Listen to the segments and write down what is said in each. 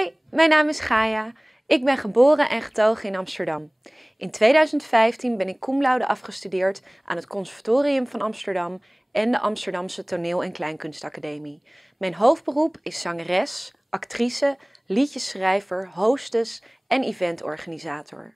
Hi, mijn naam is Gaia. Ik ben geboren en getogen in Amsterdam. In 2015 ben ik cum laude afgestudeerd aan het Conservatorium van Amsterdam en de Amsterdamse Toneel- en Kleinkunstacademie. Mijn hoofdberoep is zangeres, actrice, liedjesschrijver, hostess en eventorganisator.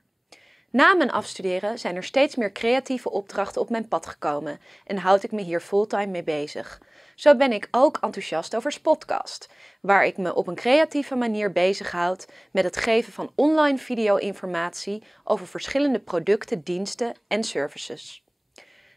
Na mijn afstuderen zijn er steeds meer creatieve opdrachten op mijn pad gekomen en houd ik me hier fulltime mee bezig. Zo ben ik ook enthousiast over Spotcast, waar ik me op een creatieve manier bezighoud met het geven van online video-informatie over verschillende producten, diensten en services.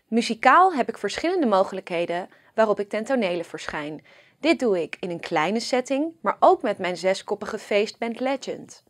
Muzikaal heb ik verschillende mogelijkheden waarop ik ten tonele verschijn. Dit doe ik in een kleine setting, maar ook met mijn zeskoppige feestband Legend.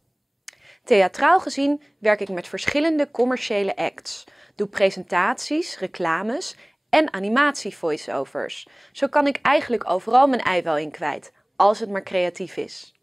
Theatraal gezien werk ik met verschillende commerciële acts, doe presentaties, reclames en animatie-voiceovers. Zo kan ik eigenlijk overal mijn ei wel in kwijt, als het maar creatief is.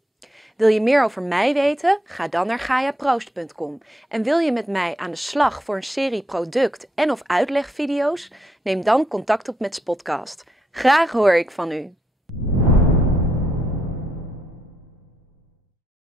Wil je meer over mij weten? Ga dan naar gaiaproost.com. En wil je met mij aan de slag voor een serie product- en of uitlegvideo's? Neem dan contact op met Spotcast. Graag hoor ik van u.